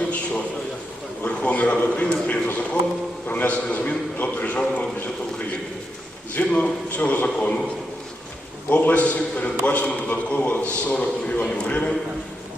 тим, що Верховною Радою України прийнято закон про внесення змін до Державного бюджету України. Згідно цього закону, в області передбачено додатково 40 мільйонів гривень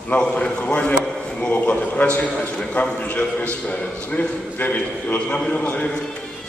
на впорядкування умов оплати праці працівникам бюджетної сфери. З них 9,1 мільйона гривень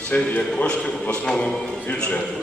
це є кошти обласного бюджету.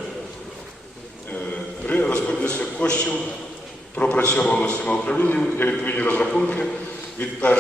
Е, При розподілі коштів пропрацьовано всіма управлінням є відповідні розрахунки від 1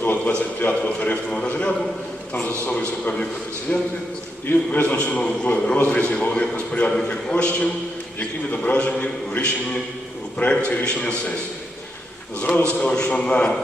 до 25 тарифного розряду. Там застосовуються певні коефіцієнти і визначено в розрізі головних розпорядників коштів, які відображені в рішенні в проєкті рішення сесії. Зразу скажу, що на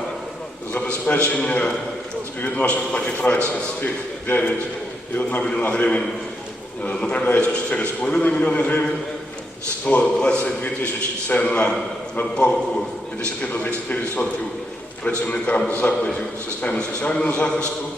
забезпечення співвідношення платі праці з тих 9,1 мільйона гривень е, направляється 4,5 мільйони гривень. 122 тисячі це на надбавку 50 до 30% працівникам закладів системи соціального захисту,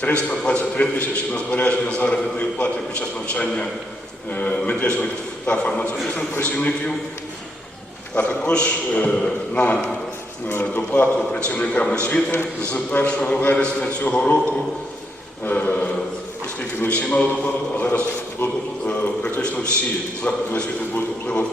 323 тисячі на збереження заробітної плати під час навчання е, медичних та фармацевтичних працівників, а також е, на е, доплату працівникам освіти з 1 вересня цього року. Оскільки не всі мали доплату, а зараз практично всі заклади освіти будуть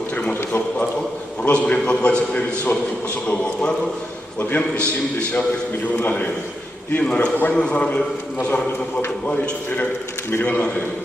отримувати доплату в розмірі до 20% посадового окладу 1,7 мільйона гривень. І нарахування на заробіт- на заробітну плату 2,4 мільйона гривень.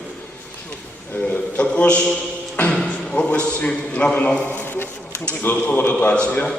Е, Також в області надана додаткова дотація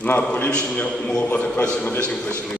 на поліпшення умов праці медичних працівників.